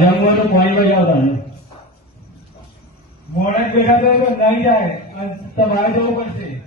જમવાનું પાણીમાં જાવ તમે. મોડે ભેગા થયો નહીં જાય. તમારે જવું પડશે.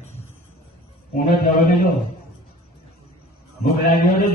મોડે જવા દેજો. ડ્રાઈવર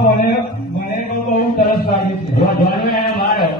મને મને બહુ તરસ લાગે છે. જો જોને એને મારો.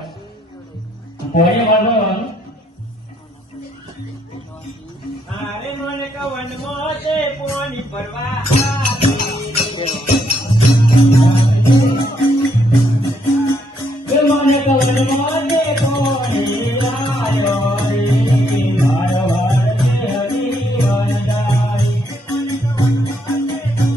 પોયે મને કવન મોતે પોની ભરવા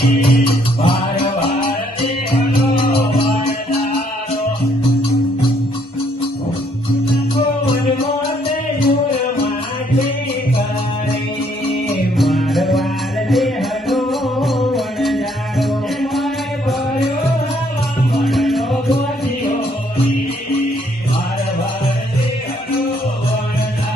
Thank you.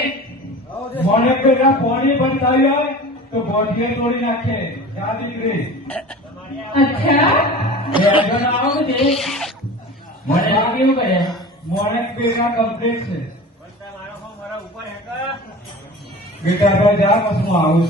મને પેલા પાણી બંધ આવી હોય તો બોટીએ તોડી નાખે જા દીકરી અચ્છા એ આગળ આવો કે તે? મને આ કેવું કરે મોણેક પેલા કમ્પ્લીટ છે બોલતા મારો હો મારા ઉપર હેકા. બેટા તો જા પછી હું આવું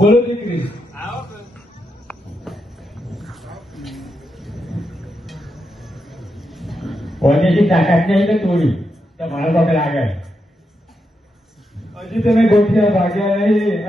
બોલો દીકરી આવો કે. કોઈને તાકાત નહીં તો તોડી? તો મારો બાપ લાગે. હજી તમે ગોઠિયા ભાગ્યા નહીં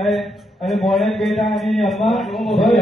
અને મોડે બેટા અને અમ્મા. ભલ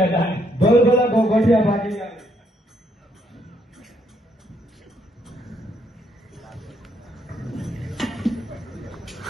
ભલ ભલા ગોઠિયા ભાગી ગયા.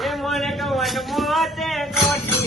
એ મને કે મોતે તે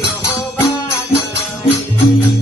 Thank you.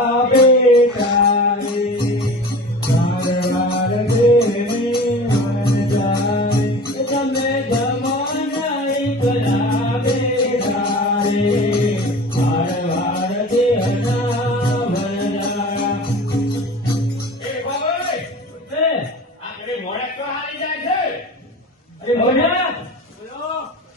દીકરા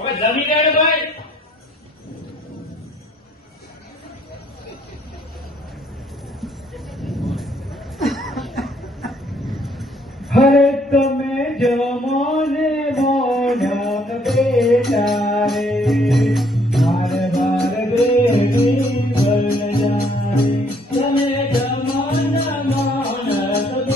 હવે જમીન ભાઈ.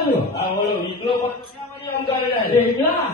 છે બાજુ આ ઓલો ક્યાં વળી આમ કરે છે? એ એકલા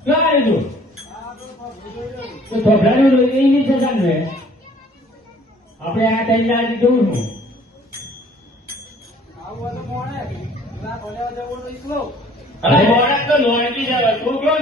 ક્યાં આવ્યું તો થોભલાનું લોહી નહીં આપણે આ ટાઈમ આજે જોવું છું.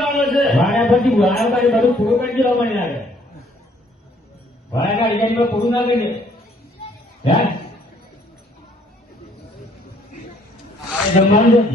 છે છે. ભાડા પછી ભાડા કાઢી બધું પૂરું કરી દેવા મને લાગે ભાડા કાઢી પૂરું ના કરી દે હે આ જમવાનું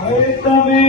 હવે તમે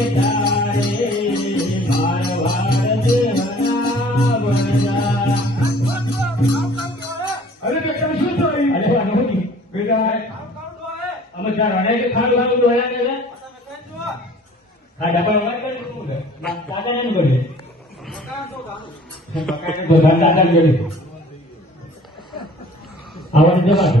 આવવાની જવા દે.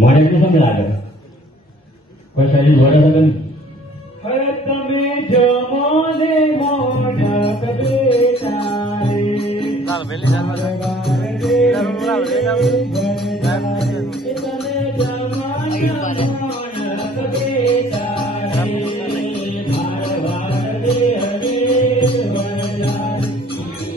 મારે શું સમજ લાગે કોઈ શરીર વડે તો નહીં. તમે જો મોને મોઢા બેટા ચાલ વેલી ચાલ.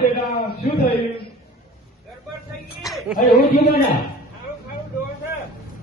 અરે બેટા શું થયું? અરે હું થયું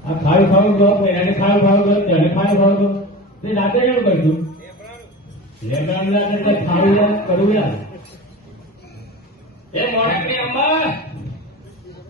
આ ખાયું ખાવું ગયો એને ખાયું ખાવું ગયો એને ખાયું ખાવું ગયો તે રાતે એમ કરશું લેમડા લેમડા કરતા ખાવું યાર કરવું યાર. એ મોણેકની અમ્મા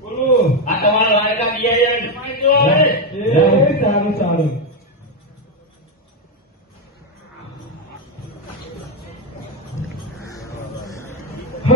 બોલું. આ તમારા હવે. એ સારું સારું.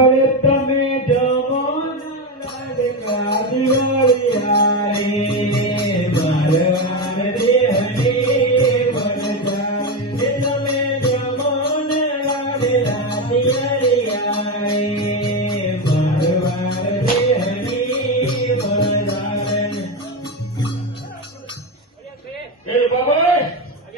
હવે તમે જમોના લાડકા દિવાળી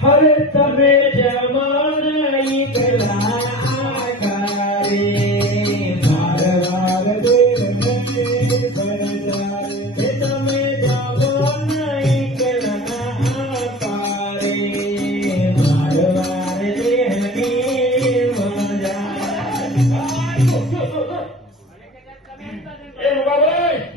હવે તમે જમાનાઈ કલા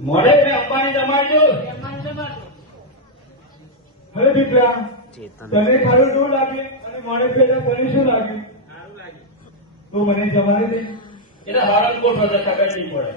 મોઢે મેં અંબાણી જમાડી દો. એમ માનું જમાડો હવે દીપડા તને ખારું શું લાગે અને મને પેલા તને શું લાગે તો મને જમાડી દે એટલે હારણ કોઠો છે, ખબર નહીં પડે.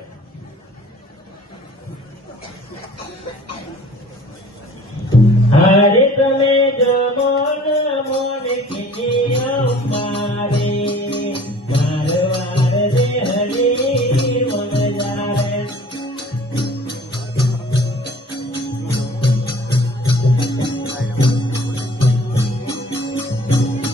હરે તમે જમોન મને કીધી અમારે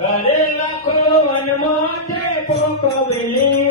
અરે લાખો વનમાં છે પોકવેલી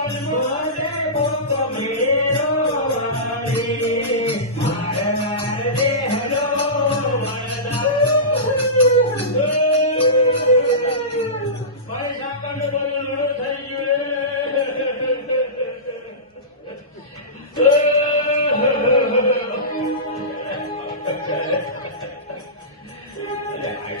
ગયું.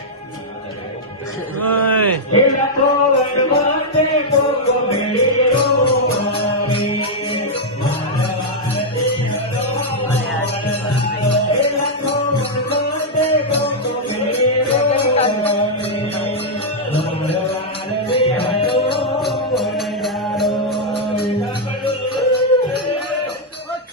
હે લાખો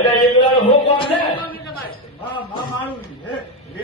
અરે એકલા હું કોણ છે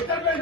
તો કઈ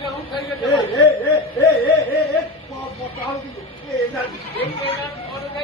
અરે હું થઈ અરે હું. એ, એ, એ, એ, એ, એ, એ, પો- પો- ચાલુ કીધું. એ, એ, ના. એક મહિના મોડું થઈ ગયું, બધું બધું. ચાલુ કરો, એમને તમે કામ વગર. હા, હા, લાગને પહોંચાડ્યો.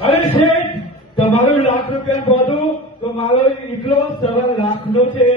અરે શેઠ તમારું લાખ રૂપિયા બોધું તો મારો એટલો સવા લાખ નો છે.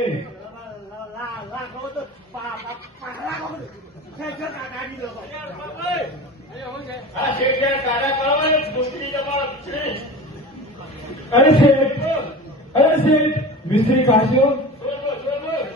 અરે શેઠ અરે શેઠ મિસ્ત્રી છોડો.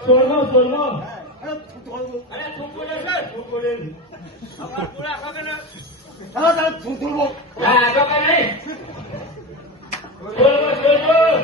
સોળમો સોળમો અરે, થૂકવું ને સર, થૂકવું ને. આપણા પૂરા ખબર ને? ચાલો, ચાલો, થોડું, થોડું. હા, આગળ કાઢ નહીં. છોડો, છોડો.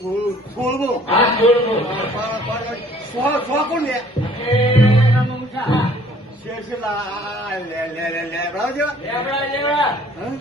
થોડું, થોડું. હા, છોડો. પા- પા- સો- સો કોણ લે? એ એનામાં ઊંચા. છે, છે, લા- લે, લે, લે, લે, બરાબર છે? લેવડા, લેવડા. હં?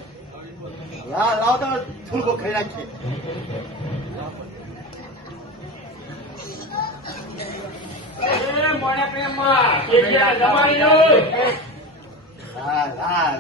લા- લાવો તમે થોડુંક ખાઈ નાખીએ.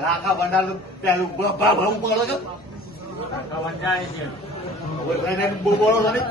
લાખા ભંડારનું પેલું બ- બ- ભરવું પડે છે. બહુ બોલો છો ને?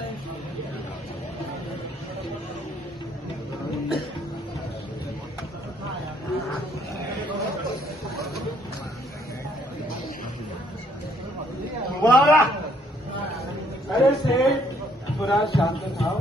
વાહ! અરે શેઠ, થોડા શાંત થાઓ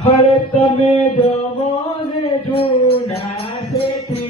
હરે તમે જમો ને જૂના શેઠિયારી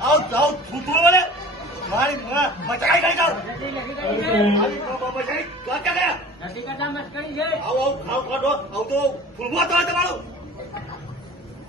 આવું- આવું છૂટવું બોલે? મારી મ- ગઈ કાં. નથી લખી દઈ છે. આવી મ- મ- મજા આવી. કાં કાં? નથી કરતા મસ્કરી છે. આવું આવું ખાવ ખાધો આવું તો ફૂલવો તો તમારું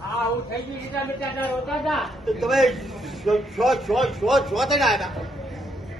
આવું થઈ ગયું સીધા મીઠા તાર હતા. તમે શો શો શો શો થઈને આવ્યા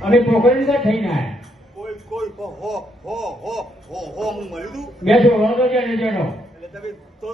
અમે પોખરણ થઈને આવ્યા કોઈ કોઈ હો હો હો હો હો હો મળ્યું મેં જોડો છે એટલે તમે તો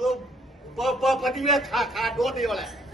તો પ- પ- પતિ ખા ખા દો તે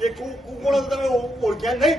એ કુ તમે ઓ- ઓળખ્યા નહીં?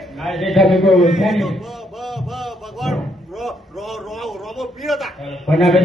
ભગવાન રો રો રો રોમો પીર હતા. પણ અમે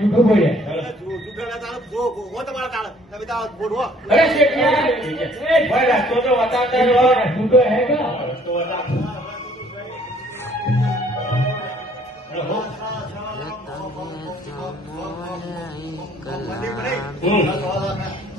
જૂઠું બોલ્યા તાળે તમારા તાળે તમે તાળ અરે ભાઈ રસ્તો તો બતાવતા રહો, હે કા? તો હતા.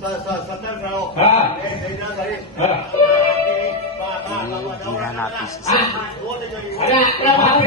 મંદિર બની હમ. સ- સ- સત્તર ગ્રહો. એ સૈના કરી. હા. બા- બા- બા- બા- ધ્યાન આપીશ. રોજ જઈ. અરે આપણા ભાવ